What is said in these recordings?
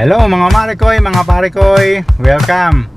Hello mga Marikoy, mga Parikoy Welcome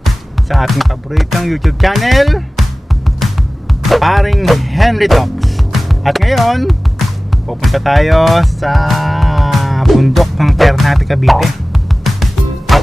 sa ating paboritong YouTube channel Paring Henry Talks. At ngayon, pupunta tayo sa bundok ng Ternate Cavite.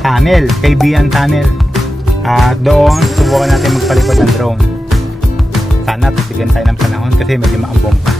Tunnel, Kaibian Tunnel. At doon, subukan natin magpalipad ng drone. Sana titigan tayo ng panahon kasi medyo maambong pa.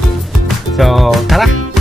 So, tara!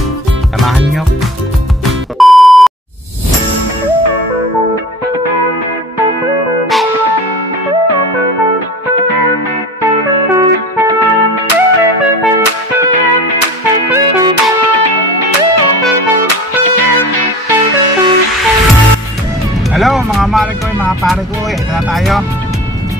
Hello mga mare ko, mga pare ko, ito na tayo.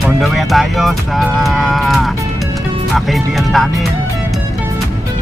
On the way tayo sa uh, Kaibigan Tunnel.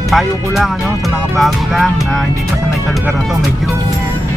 Payo ko lang ano, sa mga bago lang na hindi pa sanay sa lugar na to, medyo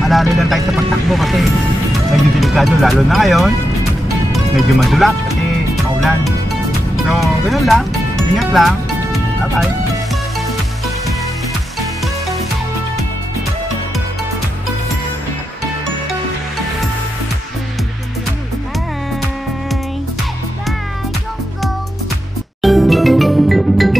alala lang tayo sa pagtakbo kasi medyo delikado lalo na ngayon. Medyo madulas kasi maulan. So, ganun lang. Ingat lang. Bye-bye.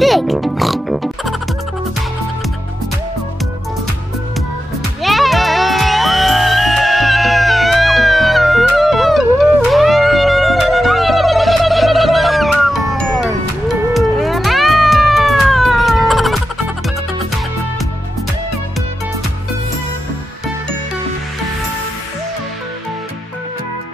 Pig.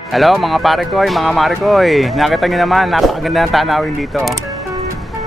Hello mga pare koy, mga mare koy. Nakita niyo naman, napakaganda ng tanawin dito. oh.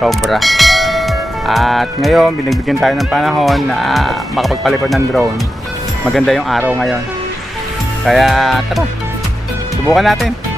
Sobra. At ngayon, binagbigyan tayo ng panahon na makapagpalipad ng drone. Maganda yung araw ngayon. Kaya tara, subukan natin.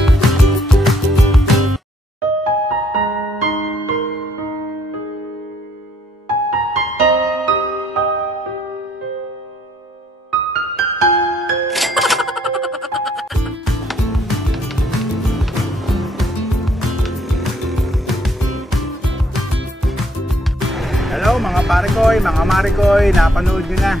Pare koy, mga mare koy, napanood nyo na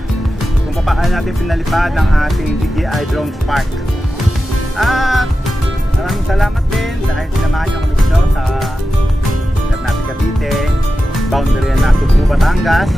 kung paano natin pinalipad ang ating DJI Drone Spark. At maraming salamat din dahil sinamahan nyo kami dito sa Ternate Cavite, boundary na Cebu, Batangas.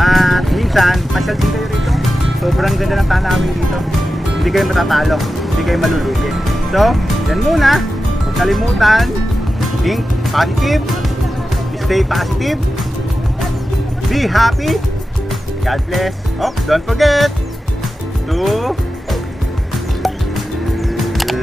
At minsan, pasyal din kayo rito. Sobrang ganda ng tanawin dito. Hindi kayo matatalo, hindi kayo malulugi. So, yan muna. Huwag kalimutan, think positive, stay positive, Happy. God bless. Oh, don't forget to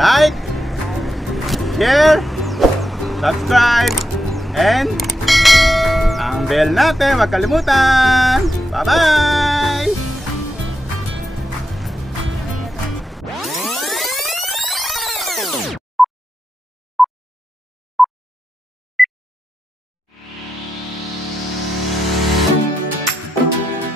like, share, subscribe, and ang bell natin, wag kalimutan. Bye-bye!